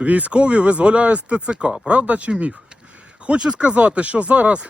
Військові визволяють з ТЦК, правда чи міф? Хочу сказати, що зараз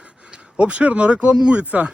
обширно рекламується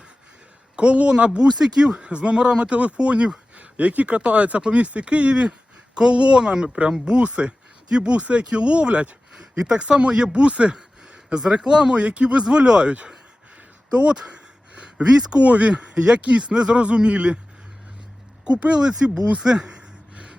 колона бусиків з номерами телефонів, які катаються по місті Києві колонами, прям буси. Ті буси, які ловлять, і так само є буси з рекламою, які визволяють. То от військові, якісь незрозумілі, купили ці буси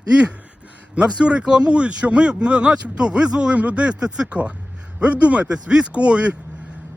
і на всю рекламують, що ми, начебто визволимо людей з ТЦК. Ви вдумайтесь, військові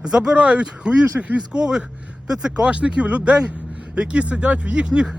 забирають у інших військових ТЦКшників людей, які сидять в їхніх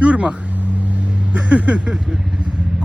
тюрмах.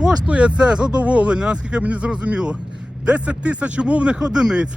Коштує це задоволення, наскільки мені зрозуміло, 10 тисяч умовних одиниць.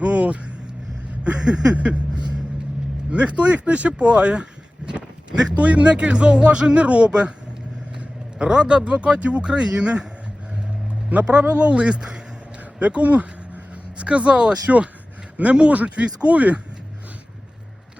От. Ніхто їх не чіпає, ніхто їм ніяких зауважень не робить. Рада адвокатів України направила лист, в якому сказала, що не можуть військові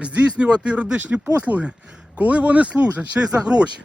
здійснювати юридичні послуги, коли вони служать ще й за гроші.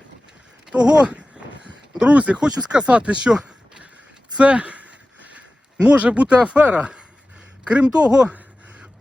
Того, друзі, хочу сказати, що це може бути афера. Крім того,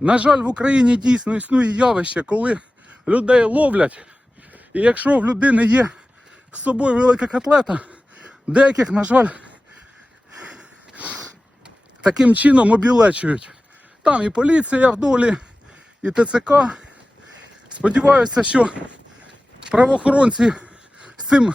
на жаль, в Україні дійсно існує явище, коли людей ловлять, і якщо в людини є з собою велика котлета, деяких, на жаль, таким чином обілечують. Там і поліція в долі, і ТЦК. Сподіваюся, що правоохоронці з цим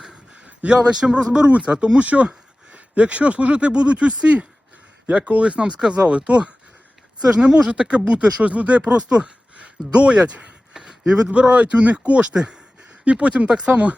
явищем розберуться, тому що якщо служити будуть усі, як колись нам сказали, то це ж не може таке бути, що з людей просто доять і відбирають у них кошти, і потім так само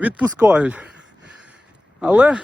відпускають. Але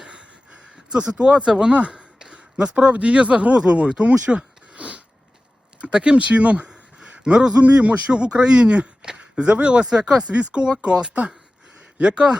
ця ситуація, вона насправді є загрозливою, тому що таким чином ми розуміємо, що в Україні з'явилася якась військова каста, яка,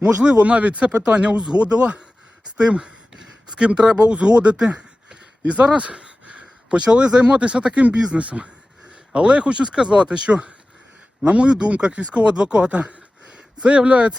можливо, навіть це питання узгодила з тим, з ким треба узгодити. І зараз почали займатися таким бізнесом. Але я хочу сказати, що, на мою думку, як військового адвоката, це є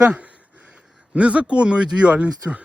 незаконною діяльністю.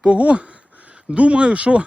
Того думаю, що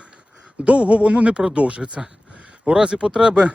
довго воно не продовжиться. У разі потреби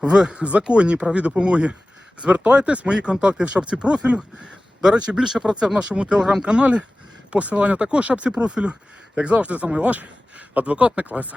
в законній праві допомоги звертайтесь, мої контакти в шапці профілю. До речі, більше про це в нашому телеграм-каналі. Посилання також в шапці профілю. Як завжди, з вами ваш адвокат Неклеса.